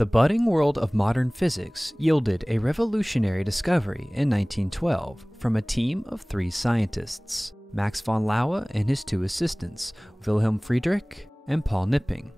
The budding world of modern physics yielded a revolutionary discovery in 1912 from a team of three scientists Max von Laue and his two assistants, Wilhelm Friedrich and Paul Knipping.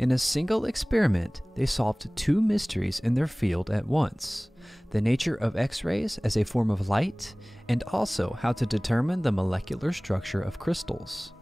In a single experiment, they solved two mysteries in their field at once the nature of X rays as a form of light, and also how to determine the molecular structure of crystals.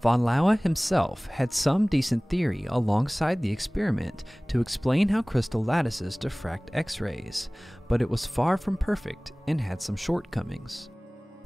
Von Laue himself had some decent theory alongside the experiment to explain how crystal lattices diffract X rays, but it was far from perfect and had some shortcomings.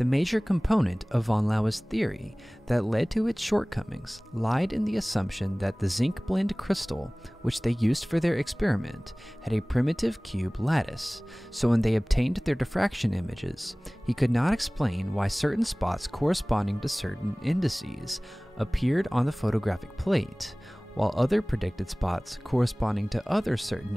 The major component of von Laue's theory that led to its shortcomings lied in the assumption that the zinc blende crystal, which they used for their experiment, had a primitive cube lattice, so when they obtained their diffraction images, he could not explain why certain spots corresponding to certain indices appeared on the photographic plate, while other predicted spots corresponding to other certain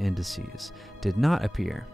indices did not appear.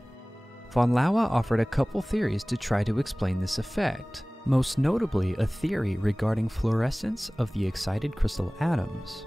Von Laue offered a couple theories to try to explain this effect, most notably a theory regarding fluorescence of the excited crystal atoms.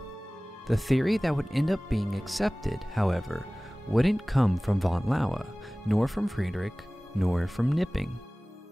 The theory that would end up being accepted, however, wouldn't come from von Laue, nor from Friedrich, nor from Knipping.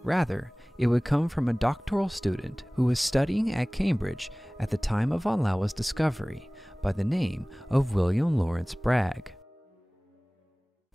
Rather, it would come from a doctoral student who was studying at Cambridge at the time of von Laue's discovery by the name of William Lawrence Bragg.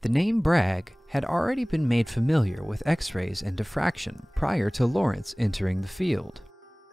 The name Bragg had already been made familiar with X-rays and diffraction prior to Lawrence entering the field.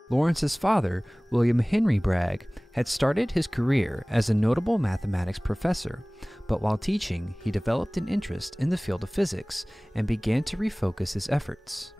Lawrence's father, William Henry Bragg, had started his career as a notable mathematics professor, but while teaching, he developed an interest in the field of physics and began to refocus his efforts.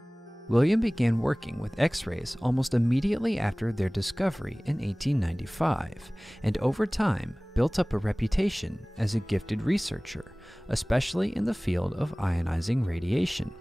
William began working with X-rays almost immediately after their discovery in 1895, and over time built up a reputation as a gifted researcher, especially in the field of ionizing radiation.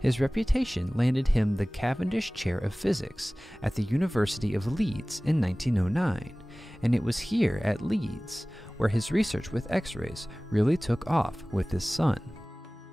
His reputation landed him the Cavendish Chair of Physics at the University of Leeds in 1909, and it was here at Leeds where his research with X-rays really took off with his son.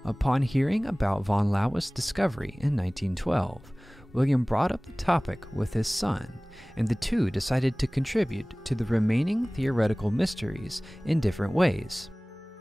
Upon hearing about von Laue's discovery in 1912, William brought up the topic with his son, and the two decided to contribute to the remaining theoretical mysteries in different ways.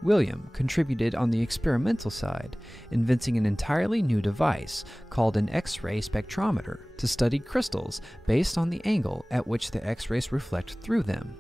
William contributed on the experimental side, inventing an entirely new device called an X ray spectrometer to study crystals based on the angle at which the X rays reflect through them.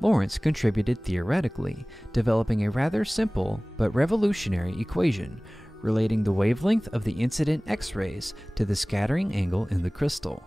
Lawrence contributed theoretically, developing a rather simple but revolutionary equation relating the wavelength of the incident X-rays to the scattering angle in the crystal.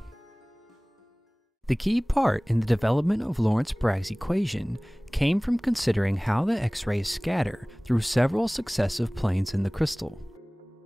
The key part in the development of Lawrence Bragg's equation came from considering how the X-rays scatter through several successive planes in the crystal.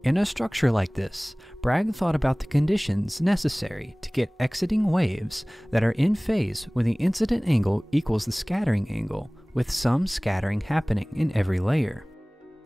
In a structure like this, Bragg thought about the conditions necessary to get exiting waves that are in phase when the incident angle equals the scattering angle, with some scattering happening in every layer.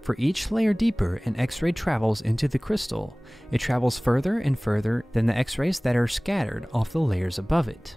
For each layer deeper an X-ray travels into the crystal, it travels further and further than the X-rays that are scattered off the layers above it.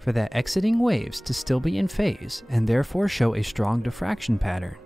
For that exiting waves to still be in phase and therefore show a strong diffraction pattern,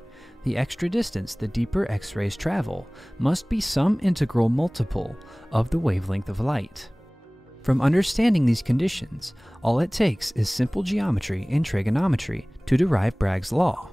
the extra distance the deeper X-rays travel must be some integral multiple of the wavelength of light. From understanding these conditions, all it takes is simple geometry and trigonometry to derive Bragg's law.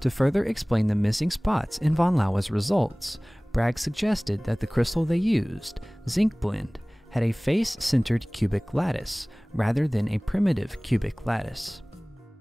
To further explain the missing spots in von Laue's results, Bragg suggested that the crystal they used, zinc blende, had a face-centered cubic lattice rather than a primitive cubic lattice.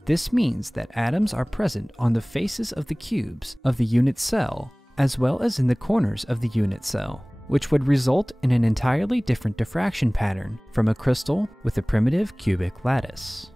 This means that atoms are present on the faces of the cubes of the unit cell, as well as in the corners of the unit cell, which would result in an entirely different diffraction pattern from a crystal with a primitive cubic lattice.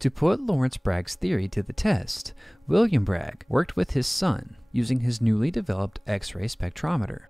To put Lawrence Bragg's theory to the test, William Bragg worked with his son using his newly developed X-ray spectrometer.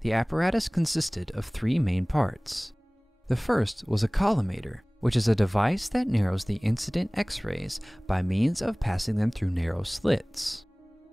The apparatus consisted of three main parts. The first was a collimator, which is a device that narrows the incident X-rays by means of passing them through narrow slits.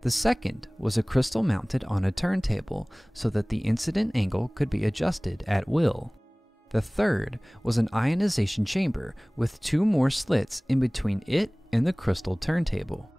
The second was a crystal mounted on a turntable so that the incident angle could be adjusted at will. The third was an ionization chamber with two more slits in between it and the crystal turntable.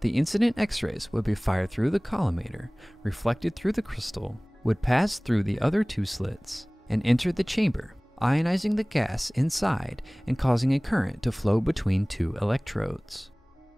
The incident X-rays would be fired through the collimator, reflected through the crystal, would pass through the other two slits, and enter the chamber ionizing the gas inside and causing a current to flow between two electrodes.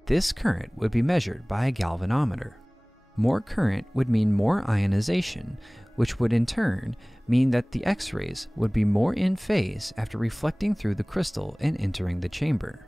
This current would be measured by a galvanometer. More current would mean more ionization, which would in turn mean that the X rays would be more in phase after reflecting through the crystal and entering the chamber.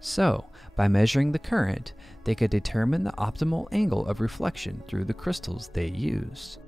So, by measuring the current, they could determine the optimal angle of reflection through the crystals they used.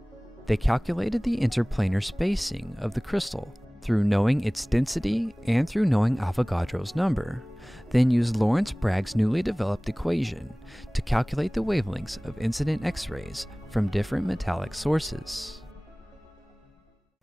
They calculated the interplanar spacing of the crystal through knowing its density and through knowing Avogadro's number, then use Lawrence Bragg's newly developed equation to calculate the wavelengths of incident X-rays from different metallic sources.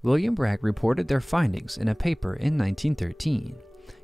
William Bragg reported their findings in a paper in 1913,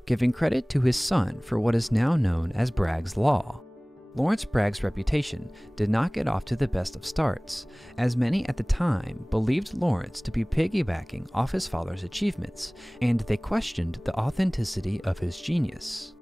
giving credit to his son for what is now known as Bragg's Law. Lawrence Bragg's reputation did not get off to the best of starts, as many at the time believed Lawrence to be piggybacking off his father's achievements, and they questioned the authenticity of his genius.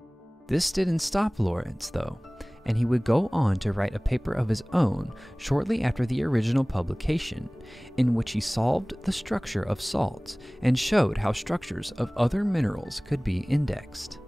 This didn't stop Lawrence, though, and he would go on to write a paper of his own shortly after the original publication, in which he solved the structure of salts and showed how structures of other minerals could be indexed.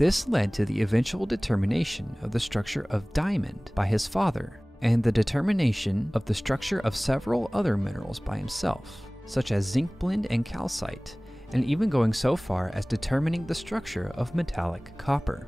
This led to the eventual determination of the structure of diamond by his father, and the determination of the structure of several other minerals by himself, such as zinc blende and calcite, and even going so far as determining the structure of metallic copper.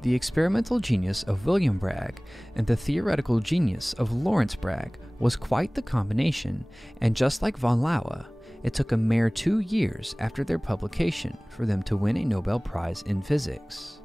The experimental genius of William Bragg and the theoretical genius of Lawrence Bragg was quite the combination, and just like von Laue, it took a mere two years after their publication for them to win a Nobel Prize in Physics.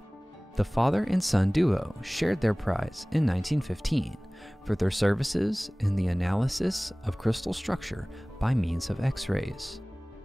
The father and son duo shared their prize in 1915 for their services in the analysis of crystal structure by means of X-rays.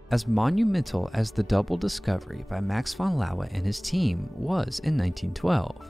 As monumental as the double discovery by Max von Laue and his team was in 1912,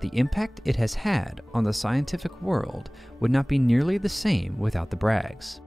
the impact it has had on the scientific world would not be nearly the same without the Braggs.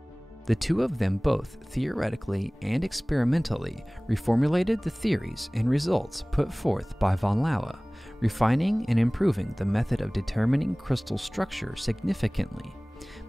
The two of them both theoretically and experimentally reformulated the theories and results put forth by von Laue, refining and improving the method of determining crystal structure significantly,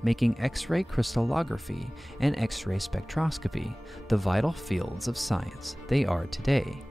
making X-ray crystallography and X-ray spectroscopy the vital fields of science they are today.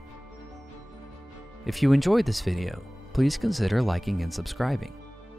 If you enjoyed this video, please consider liking and subscribing.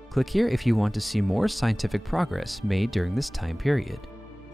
Click here if you want to see more scientific progress made during this time period.